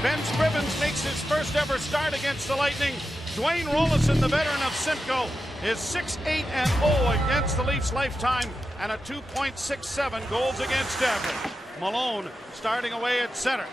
Ben Scrivens makes his first ever start against the Lightning. Dwayne Roloson, the veteran of Simcoe, is 6-8 and 0 against the Leafs lifetime and a 2.67 goals against average. Malone starting away at center.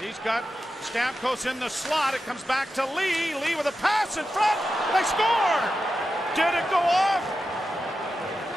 He's got Stamkos in the slot. It comes back to Lee. Lee with a pass in front. They score! Did it go off?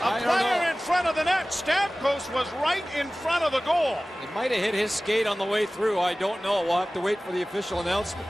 A player in front of the net. Stamkos was right in front of the goal. It might have hit his skate on the way through. I don't know. We'll have to wait for the official announcement.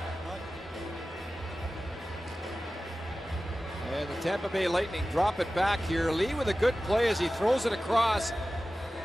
And the Tampa Bay Lightning drop it back here. Lee with a good play as he throws it across.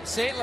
St.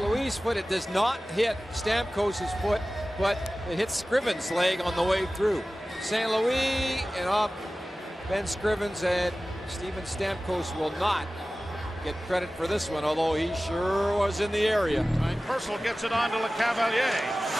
Louis' foot. It does not hit Stamkos' foot, but it hits Scrivens' leg on the way through. St. Louis and up Ben Scrivens and Steven Stamkos will not get credit for this one, although he sure was in the area. And Purcell gets it on to Lecavalier.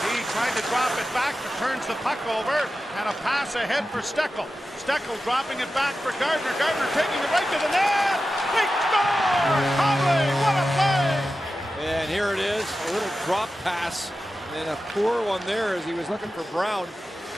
He tried to drop it back, but turns the puck over, and a pass ahead for Steckel. Steckel dropping it back for Gardiner. Gardiner taking it right to the net. They score! Connolly, what a play! And here it is, a little drop pass, and a poor one there as he was looking for Brown.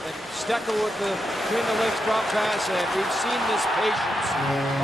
And Steckel with the between the legs drop pass, and we've seen this patience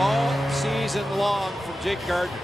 all season long from Jake Gardiner.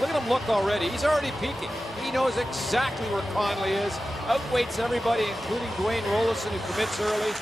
Look at him look already. He's already peaking. He knows exactly where Connolly is. Outweights everybody, including Dwayne Roloson, who commits early.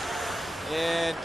And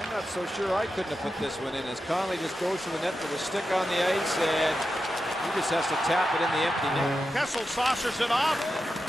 I'm not so sure I couldn't have put this one in as Connolly just goes to the net with a stick on the ice and he just has to tap it in the empty net. Kessel saucers it off.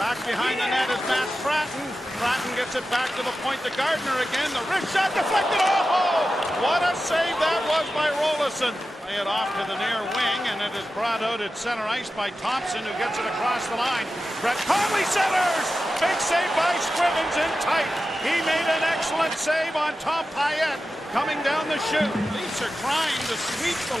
Back behind the net is Matt Frattin. Frattin gets it back to the point to Gardiner again. The wrist shot deflected. Oh, what a save that was by Roloson. Play it off to the near wing, and it is brought out at center ice by Thompson, who gets it across the line. Brett Connolly centers. Big save by Scrivens in tight. He made an excellent save on Tom Pyatt coming down the chute. Leafs are trying to sweep the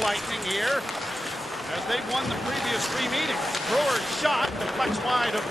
Lightning here as they've won the previous three meetings. Brewer's shot deflects wide of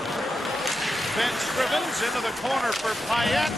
Ben Scrivens into the corner for Pyatt.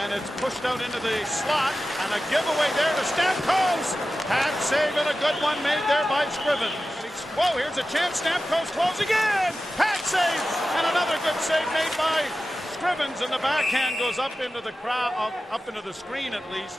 And it's pushed out into the slot. And a giveaway there to Stamkos. Pad save and a good one made there by Scrivens. Whoa, here's a chance. Stamkos close again. Pad save. And another good save made by Scrivens. And the backhand goes up into the crowd, up into the screen at least.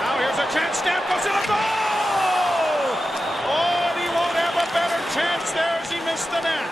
Now here's a chance. Stamkos in a goal! Oh, and he won't have a better chance there as he missed the net.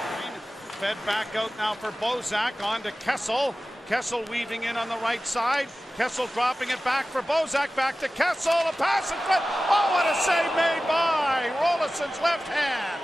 Fed back out now for Bozak on to Kessel. Kessel weaving in on the right side. Kessel dropping it back for Bozak. Back to Kessel. A pass in front. Oh, what a save made by Roloson's left hand.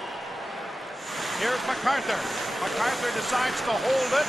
Here's MacArthur. MacArthur decides to hold it.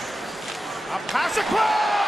A pass across!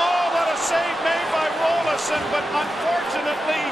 Oh, what a save made by Roloson, but unfortunately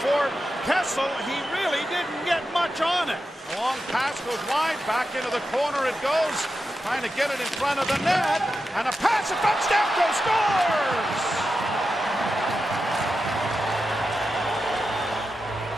for Kessel, he really didn't get much on it. A long pass goes wide, back into the corner it goes, trying to get it in front of the net, and a pass from Stamkos scores!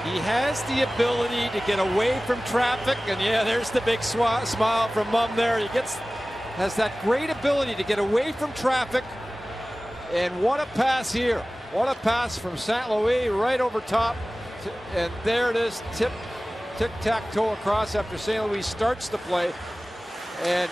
He has the ability to get away from traffic, and yeah, there's the big smile from Mum there. He gets has that great ability to get away from traffic. And what a pass here. What a pass from St. Louis right over top. And there it is, tip, tic-tac-toe across after St. Louis starts the play. And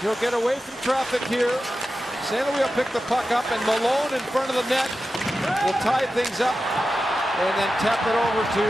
he'll get away from traffic here. St. Louis will pick the puck up, and Malone in front of the net will tie things up and then tap it over to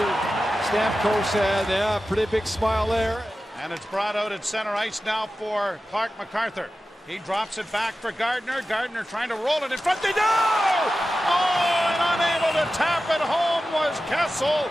Stamkos. And yeah, pretty big smile there. And it's brought out at center ice now for Clark MacArthur. He drops it back for Gardiner. Gardiner trying to roll it in front. They do! Oh, and unable to tap it home was Kessel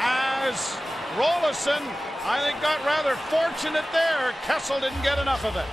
as Roloson, I think, got rather fortunate there. Kessel didn't get enough of it.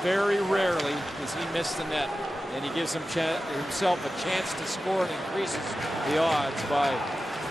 Very rarely does he miss the net, and he gives him himself a chance to score and increases the odds by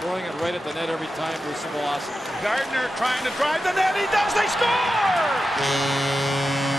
throwing it right at the net every time with some velocity. Gardiner trying to drive the net. He does. They score!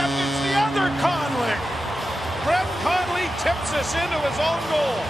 Connolly, except it's the other Connolly. Brett Connolly tips us into his own goal.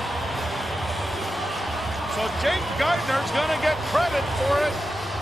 So Jake Gardiner's going to get credit for it.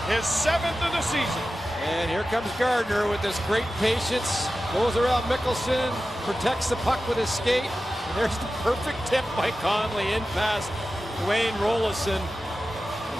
His seventh of the season. And here comes Gardiner with this great patience. Goes around Mickelson, protects the puck with his skate. And there's the perfect tip by Connolly in past Dwayne Roloson.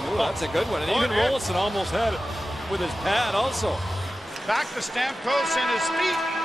Ooh, that's a good one. And even Roloson almost had it with his pad also. Back to Stamkos in his feet.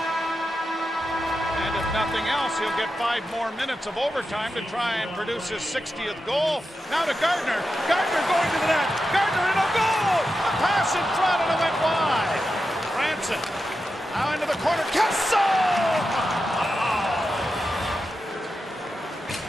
And nothing else, he'll get five more minutes of overtime to try and produce his 60th goal. Now to Gardiner. Gardiner going to the net. Gardiner in a goal. A pass in front and it went wide. Franson now into the corner. Kessel! Oh!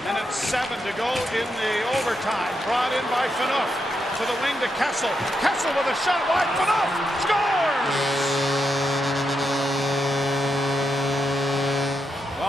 Minute seven to go in the overtime. Brought in by Phaneuf. To the wing to Kessel. Kessel with a shot wide. Phaneuf scores!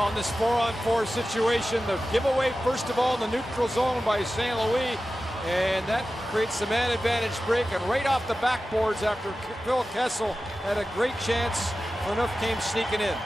In this four-on-four situation, the giveaway first of all in the neutral zone by St. Louis, and that creates the man advantage break. And right off the backboards after Phil Kessel had a great chance, Phaneuf came sneaking in.